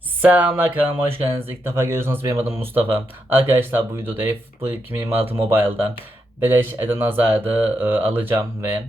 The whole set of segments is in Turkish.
Selamlar kanalıma hoş geldiniz. İlk defa görüyorsanız benim adım Mustafa. Arkadaşlar bu videoda Futbol 2026 Mobile'dan Beleş Eden Hazard'ı e, alacağım ve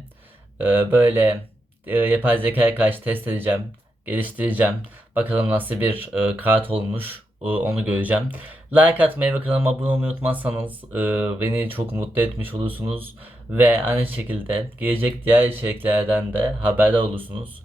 e, böyle e, yapay zekaya karşı test edeceğim, geliştireceğim. Bakalım nasıl bir e, kart olmuş e, onu göreceğim. Like atmayı ve kanalıma abone olmayı unutmazsanız e, beni çok mutlu etmiş olursunuz. Ve aynı şekilde gelecek diğer içeriklerden de haberdar olursunuz.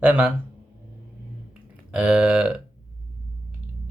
Hemen ee,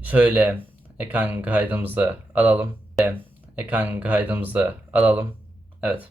şöyle ekran kaydımızı alalım. Ve Ekran kaydımızı alalım. Evet.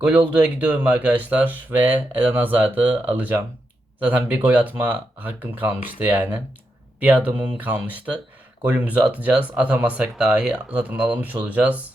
Gol olduğuya gidiyorum arkadaşlar ve Eden Hazard'ı alacağım. Zaten bir gol atma hakkım kalmıştı yani. Bir adımım kalmıştı. Golümüzü atacağız. Atamazsak dahi zaten almış olacağız.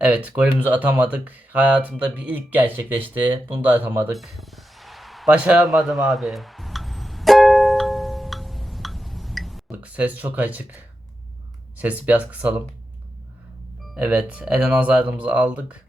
Evet golümüzü atamadık. Hayatımda bir ilk gerçekleşti. Bunu da atamadık. Başaramadım abi. Ses çok açık. Sesi biraz kısalım. Evet, Eden Hazard'ımızı aldık.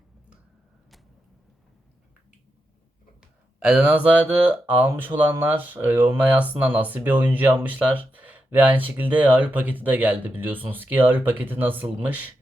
Eden Hazard'ı almış olanlar e, yorumlara yazsınlar nasıl bir oyuncu almışlar. Ve aynı şekilde yarı paketi de geldi biliyorsunuz ki yarı paketi nasılmış.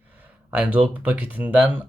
Hani Drogba paketinden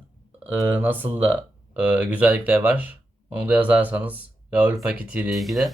e, nasıl da e, güzellikler var. Onu da yazarsanız yarı paketiyle ilgili.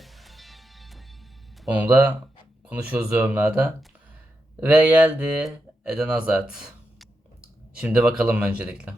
Onu da konuşuyoruz yorumlarda. Ve geldi Eden Hazard. Şimdi bakalım öncelikle.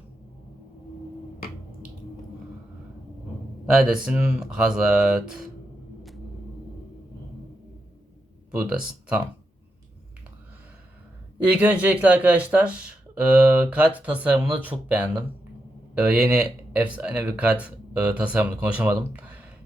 Neredesin Hazard? Buradasın. Tamam. İlk öncelikle arkadaşlar e, kart tasarımını çok beğendim. E, yeni efsanevi kart e, tasarımını konuşamadım.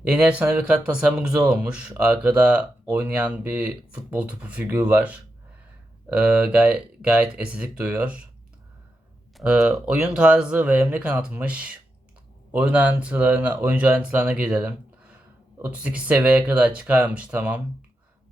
Yeni efsanevi kart tasarımı güzel olmuş. Arkada oynayan bir futbol topu figürü var. E, gay- gayet estetik duruyor. E, oyun tarzı verimli kanatmış. Oyun ayrıntılarına, oyuncu ayrıntılarına girelim. 32 seviyeye kadar çıkarmış tamam.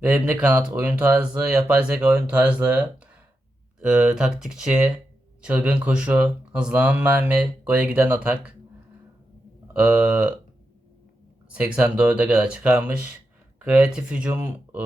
Verimli kanat, oyun tarzı, yapay zeka oyun tarzları, e, taktikçi, çılgın koşu, hızlanan mermi, gole giden atak. E, 84'e kadar çıkarmış. Kreatif hücum e,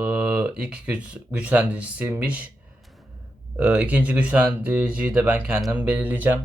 ilk güç, güçlendiricisiymiş. E, ikinci güçlendiriciyi de ben kendim belirleyeceğim.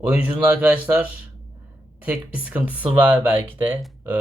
Oyuncunun arkadaşlar tek bir sıkıntısı var belki de e,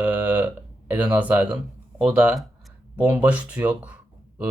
Eden Hazard'ın. O da bomba şutu yok. E,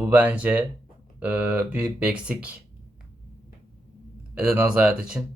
bu bence büyük bir eksik Eden Hazard için.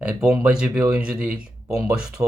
Yani bombacı bir oyuncu değil. Bomba şutu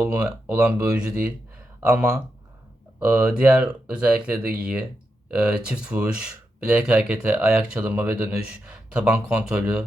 olan bir oyuncu değil. Ama e, diğer özellikleri de iyi. E, çift vuruş, bilek hareketi, ayak çalımı ve dönüş, taban kontrolü,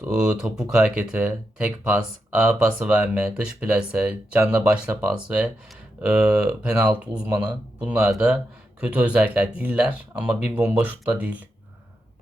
e, topuk hareketi, tek pas, ara pası verme, dış plase, canla başla pas ve e, penaltı uzmanı. Bunlar da kötü özellikler değiller ama bir bomba şutla değil.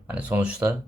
Hani sonuçta.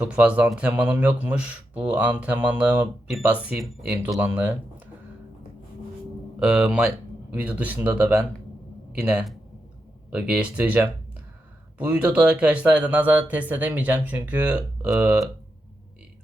Çok fazla antrenmanım yokmuş. Bu antrenmanlarıma bir basayım elimde olanları. Ee, video dışında da ben yine geliştireceğim. Bu videoda arkadaşlar da nazar test edemeyeceğim çünkü e,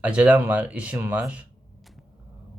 acelem var, işim var.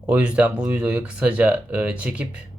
O yüzden bu videoyu kısaca e, çekip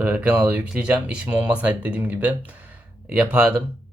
e, kanala yükleyeceğim. İşim olmasaydı dediğim gibi yapardım.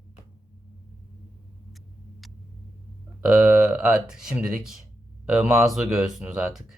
Ee, artık şimdilik e, mazur görsünüz artık.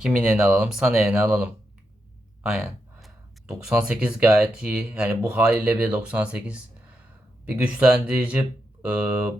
Kimin yerini alalım? Sana yerini alalım. Aynen. 98 gayet iyi. Yani bu haliyle bile 98. Bir güçlendirici e,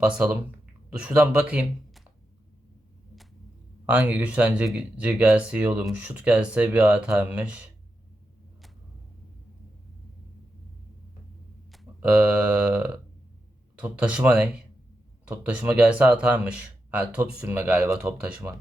basalım. Dur şuradan bakayım. Hangi güçlendirici gelse iyi olurmuş. Şut gelse bir artarmış. Ee, top taşıma ne? Top taşıma gelse atarmış. Ha top sürme galiba top taşıma.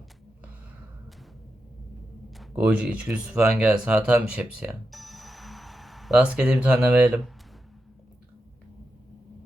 Golcü içgüdüsü falan gelse atarmış hepsi ya. Rastgele bir tane verelim.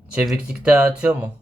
Çeviklikte atıyor mu?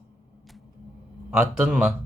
Attın mı?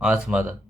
Atmadı.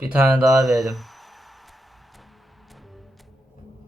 Bir tane daha verelim.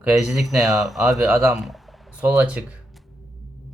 Kalecilik ne ya? Abi adam sol açık.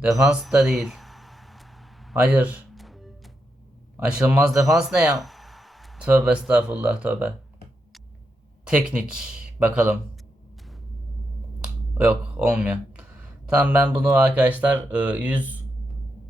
Defans da değil. Hayır. Aşılmaz defans ne ya? Tövbe estağfurullah tövbe. Teknik bakalım. Yok olmuyor. Tamam ben bunu arkadaşlar e, 100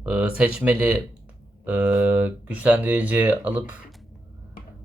e, seçmeli e, güçlendirici alıp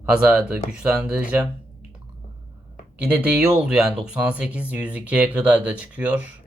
Hazard'ı güçlendireceğim. Yine de iyi oldu yani 98 102'ye kadar da çıkıyor.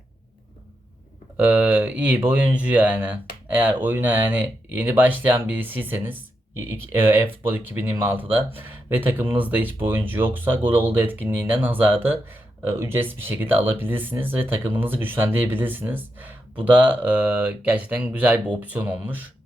Ee, iyi bir oyuncu yani. Eğer oyuna yani yeni başlayan birisiyseniz e, F-Ball 2026'da ve takımınızda hiçbir oyuncu yoksa gol oldu etkinliğinden Hazard'ı e, ücretsiz bir şekilde alabilirsiniz ve takımınızı güçlendirebilirsiniz. Bu da e, gerçekten güzel bir opsiyon olmuş.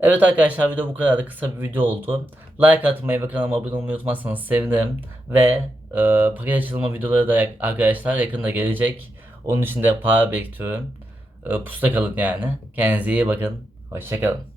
Evet arkadaşlar video bu kadar da kısa bir video oldu. Like atmayı ve kanalıma abone olmayı unutmazsanız sevinirim. Ve e, paket açılma videoları da arkadaşlar yakında gelecek. Onun için de para bekliyorum. E, pusta kalın yani. Kendinize iyi bakın. Hoşçakalın.